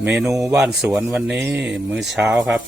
เมนูบ้านสวนวันนี้มื้อเช้าครับ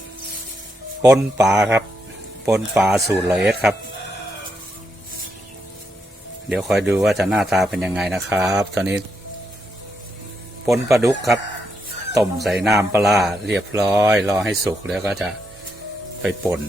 ปนป่าครับ ปนป่าสูตรลอยเอ็ดครับ เดี๋ยวคอยดูว่าจะหน้าตาเป็นยังไงนะครับ ตอนนี้ ปนปลาดุกครับ ต้มใส่น้ำปลาร้าเรียบร้อย รอให้สุกแล้วก็จะไปป่น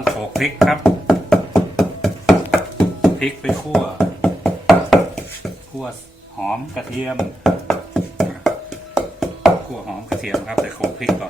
ามโขลกพริกครับ พริกไปคั่ว คั่วหอมกระเทียม คั่วหอมกระเทียมครับแต่โขลกพริกก่อน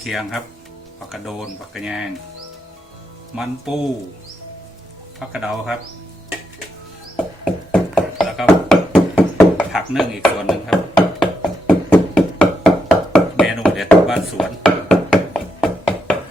เคียงครับผักกระโดนผักกระแยง มันปูผักกระเดาครับ แล้วก็ผักนึ่งอีกส่วนหนึ่งครับ เมนูเด็ดบ้านสวน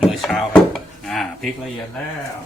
มื้อเช้าครับอ่าพริกละเอียดแล้ว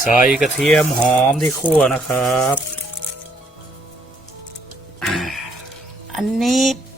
ใส่กระเทียมหอมที่คั่วนะครับ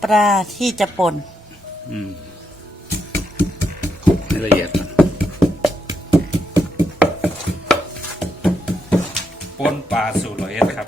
ปลาที่จะป่นอืมให้ละเอียดก่อนปนปลาสูตรร้อยเอ็ดครับ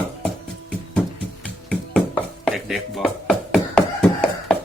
เด็กๆบอก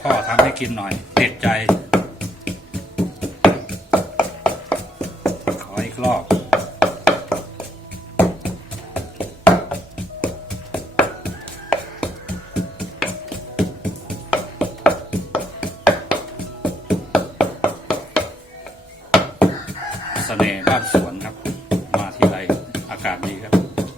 พ่อทำให้กินหน่อย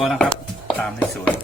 ตามรั้วนะครับ ตามในสวน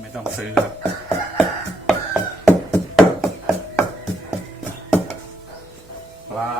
ไม่ต้องซื้อครับปลา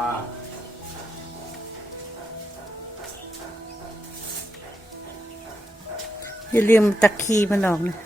อย่าลืมตะคีมันออกนะ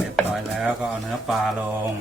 เรียบร้อยแล้วก็เอาเนื้อปลาลง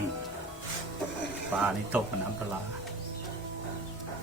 ปลานี่ตกกับน้ำปลาร้า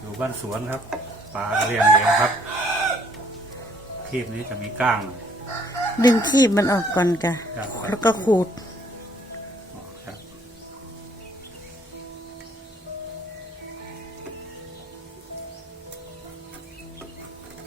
อยู่บ้านสวนครับ ปลาก็เลี้ยงเองครับ คีบนี้จะมีก้างหน่อยดึงขี้มันออกก่อนกะครับแล้วก็ขูดครับ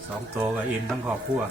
สองตัวกับอินทั้งครอบครัว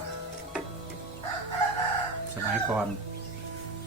สมัยก่อน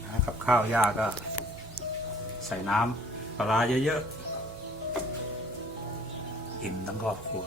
หากับข้าวยากก็ ใส่น้ำปลาร้าเยอะๆ อิ่มทั้งครอบครัว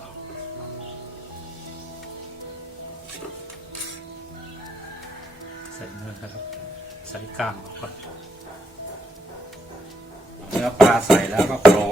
ใส่กล้างออกก่อนเนื้อปลาใส่แล้วก็โขลกครับโขล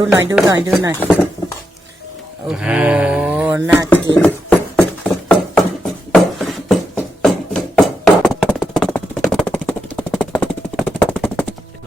ดูหน่อยดูหน่อยดูหน่อย โอ้โห น่ากิน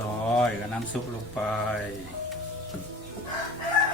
ร้อยกับน้ำซุปลงไป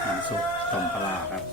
น้ำซุปต้มปลาร้าครับ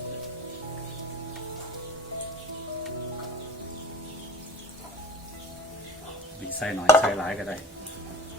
บีใส่หน่อยใส่หลายก็ได้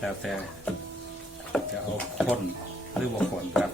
แล้วแต่จะเอาข้นหรือว่าข้นครับ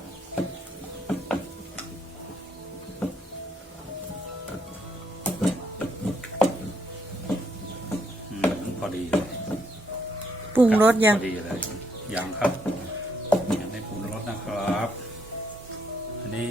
รุงรสยังพอดีเลยยังครับ ยังไม่ปรุงรสนะครับ อันนี้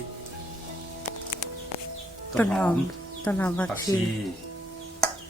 ต้นหอมต้นหอมผักผักชีชี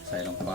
ใส่ลงไป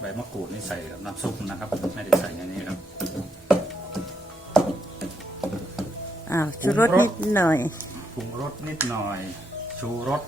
ใบมะกรูดนี่ใส่กับน้ำซุปนะครับ ไม่ได้ใส่ในนี้ครับอ้าวชูรสนิดหน่อยปรุงรสนิดหน่อย ชูรส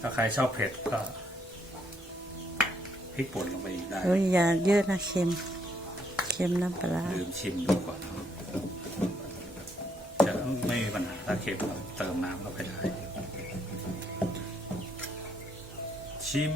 ถ้าใครชอบเผ็ดก็พริกป่นลงไปอีกได้ เฮ้ยอย่าเยอะนะเค็ม เค็มน้ำปลาร้าลืมชิมดูก่อนนะครับจะไม่มีปัญหาถ้าเค็มเราเติมน้ำเข้าไปได้ ชิม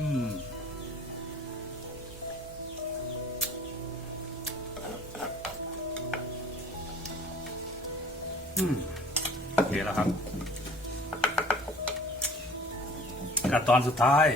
อืมโอเคแล้วครับ กับตอนสุดท้าย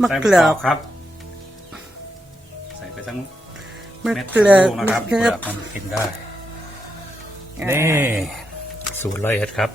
มะใส่เกลือปครับ ใส่ไปทั้งมะเม็ดเกลือลูกนะครับมะเปเกลืลืออกมันกินได้ นี่ สูตรละเอียดครับ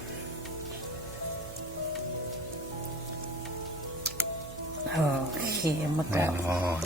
โอเคมะเกลืแน่อนอน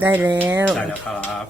ได้แล้ว ได้แล้วครับ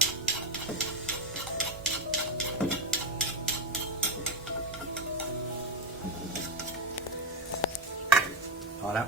พอแล้ว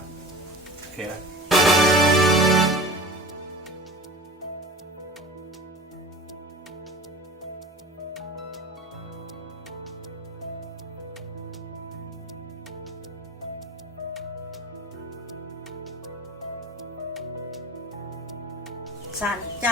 โอเคแล้ว สารจ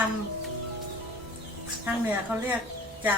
ำทางเหนือเขาเรียกจ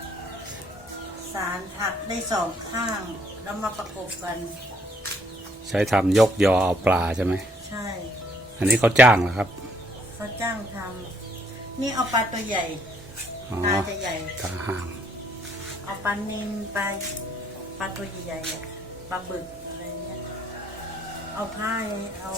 ำสารผักได้สองข้าง แล้วมาประกบกัน ใช้ทำยกยอเอาปลาใช่ไหม ใช่ อันนี้เขาจ้างเหรอครับ เขาจ้างทำนี่เอาปลาตัวใหญ่อ๋อปลาจะใหญ่ตาห่าง เอาปลานิลปลาปลาตัวใหญ่ๆอะปลาบึกอะไรเงี้ย เอาผ้าเอา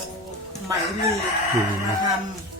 ไหมลีดมาทำ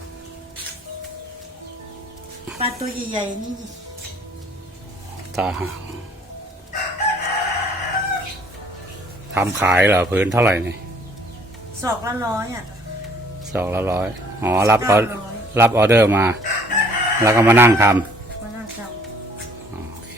ปลาตัวใหญ่ๆนี่ตาห่างทำขายเหรอพื้นเท่าไหร่นี่ศอกละร้อยอะสองละร้อยอ๋อรับออเก้าร้อยรับออเดอร์มา แล้วก็มานั่งทมานั่งทำโอเค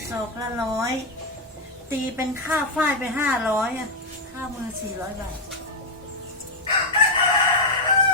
ำศอกละร้อยตีเป็นค่าฝ้ายไปห้าร้อยอะค่ามือสี่ร้อยบาท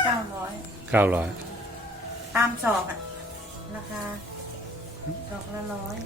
เก้าร้อยเก้าร้อยตามศอกอะ ราคาศอกละร้อย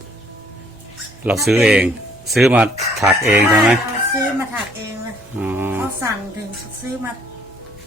เราซื้อเอง ซื้อมาถักเองใช่ไหมเขาซื้อมาถักเองเลยอ๋อเขาสั่งถึงซื้อมา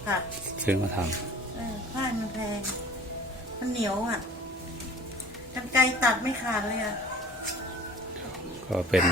ถักซื้อมาทเออผ้ามันแพงมันเหนียวอะกันไกรตัดไม่ขาดเลยอะำก็เป็น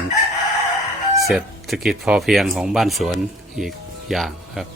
เศรษฐกิจพอเพียงของบ้านสวนอีกอย่างครับ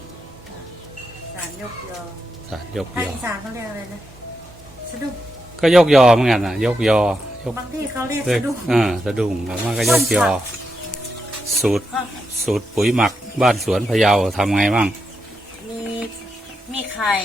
สารยกยอสารยกภาคยออีสานเขาเรียกอะไรนะสะดุ้ง ก็ยกยอเหมือนกันนะยกยอยกบางที่เขาเรียกเรียกสะดุ้งเออสะดุ้งแล้วมันก็ยกยอต้นสักสูตรสูตรปุ๋ยหมักบ้านสวนพะเยาทำไงบ้างมีมีไข่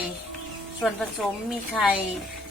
ส่วนผสมมีไข่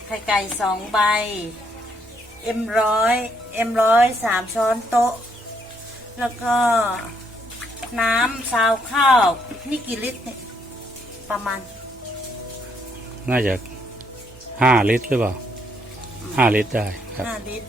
ไข่ไก่สองใบเอ็มร้อยเอ็มร้อยสามช้อนโต๊ะ แล้วก็น้ำซาวข้าว นี่กี่ลิตรเนี่ยประมาณ น่าจะห้าลิตรหรือเปล่า ห้าลิตรได้ครับ ห้าลิตร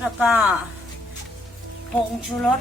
แล้วก็ผงชูรส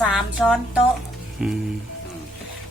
สามช้อนโต๊ะ อืม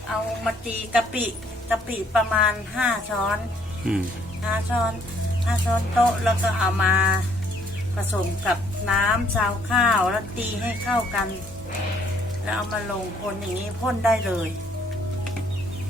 เอามาตีกะปิกะปิประมาณห้าช้อนอืมห้าช้อนห้าช้อนโต๊ะแล้วก็เอามาผสมกับน้ำซาวข้าวแล้วตีให้เข้ากัน แล้วเอามาลงคนอย่างนี้พ่นได้เลย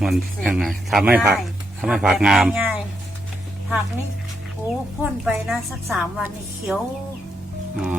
มันยังไงทำให้ผักง่ายทำให้ผักงามง่ายๆผักนี่ โอ้พ่นไปนะ สักสามวันนี่เขียว อ๋อ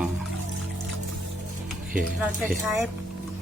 โอเคเราโอจะเคใช้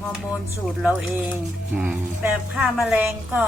ฮอร์โมนสูตรเราเองอ่าแบบฆ่าแมลงก็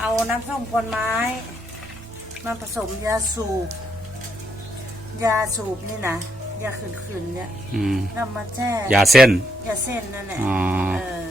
เอาน้ำส้มผลไม้ มาผสมยาสูบ ยาสูบนี่นะยาขืนๆเนี่ยอืมนำมาแช่ยาเส้น ยาเส้นนั่นแหละอ๋อ เออ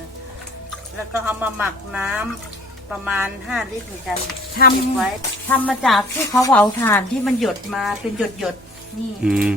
แล้วก็เอามาหมักน้ำ ประมาณห้าลิตรเหมือนกันทำไว้ทำมาจากที่เขาเผาถ่านที่มันหยดมาเป็นหยดหยดๆนี่อืม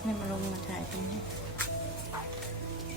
ให้มาลงมาถ่ายตรงนี้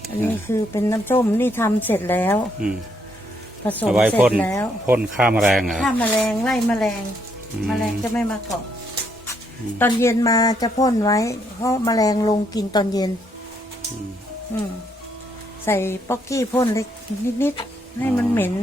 อันนี้คือเป็นน้ำส้มนี่ทำเสร็จแล้ว อืมผสมเอาไว้เสร็พ่จนแล้วพ่นฆ่าแมลงเหรอ ฆ่าแมลงไล่แมลง อืม แมลงจะไม่มาเกาะ ตอนเย็นมาจะพ่นไว้ เพราะแมลงลงกินตอนเย็น อืม อืม ใส่ป๊อกกี้พ่นเล็กนิดๆให้มันเหม็น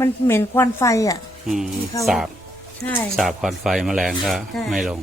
มันเหม็นควันไฟอะ อืมเข้า สาบใช่ สาบควันไฟแมลงก็ใช่ ไม่ลง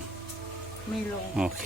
ไม่ลง โอเค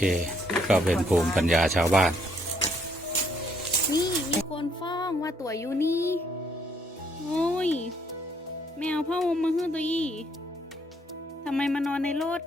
ก็เป็นภูมิปัญญาชาวบ้าน นี่มีคนฟ้องว่าตัวอยู่นี่ โอ้ย แมวพ่อมมาฮื้อตัวอีทำไมมานอนในรถ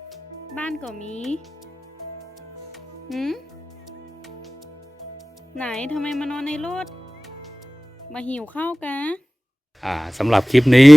บ้านก็มีหืมไหนทำไมมานอนในรถ มาหิวข้าวกะอ่า สำหรับคลิปนี้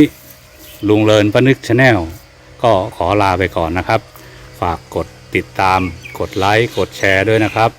ลุงเลินปนึกชาแนลก็ขอลาไปก่อนนะครับ ฝากกดติดตาม กดไลค์กดแชร์ด้วยนะครับ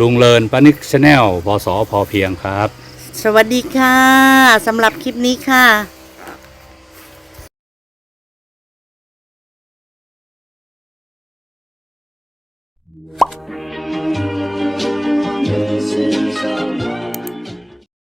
ลุงเลินปนึกชาแนลพศพอเพียงครับ สวัสดีค่ะสำหรับคลิปนี้ค่ะ